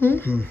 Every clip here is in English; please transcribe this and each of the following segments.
Mm-hmm.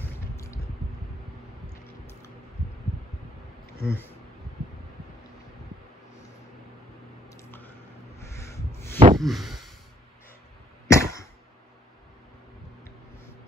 Mm.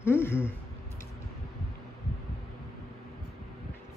Mm-hmm.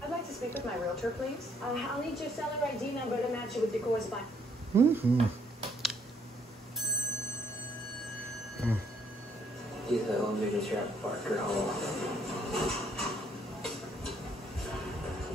I'd like to speak with my realtor, please. Uh, I'll need your seller ID number to match it with your correspondence. Mm-hmm. He's the elevator trap Barker Hall.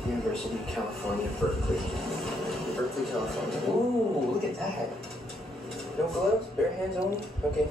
University of California, Berkeley. Berkeley, California. Ooh, look at that. No gloves, bare hands only? Okay. I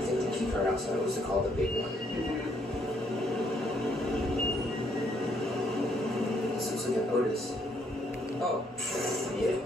think the key card outside was to call the big one. This looks like an Otis. Oh, yeah.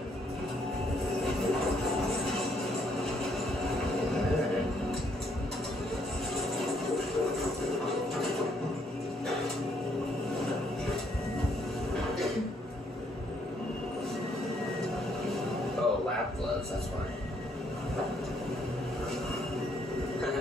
Oh, lap gloves, that's why.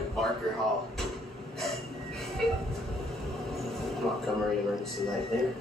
Barker Hall. Montgomery emergency light there.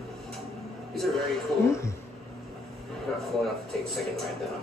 These are very cool. Hmm? I'm not cool enough to take a second ride though.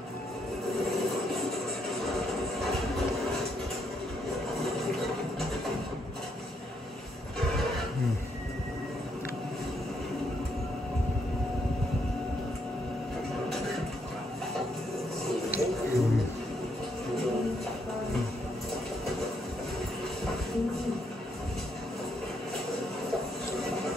What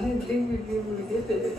I didn't think we'd be able to get it.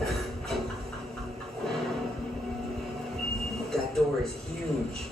that door is huge.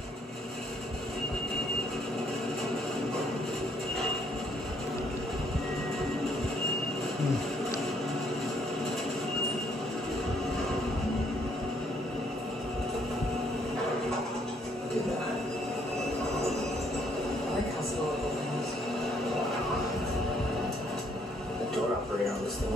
Operator on this thing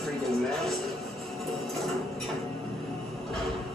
freaking massive.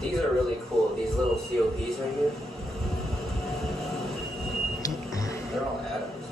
These are really cool. These little COPs right here. They're all Adams.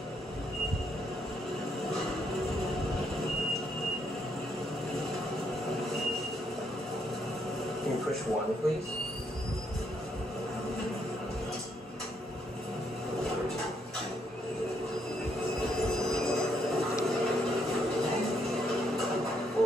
Can you push one, please?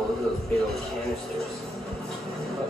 Look at those big old canisters. Oh,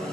you?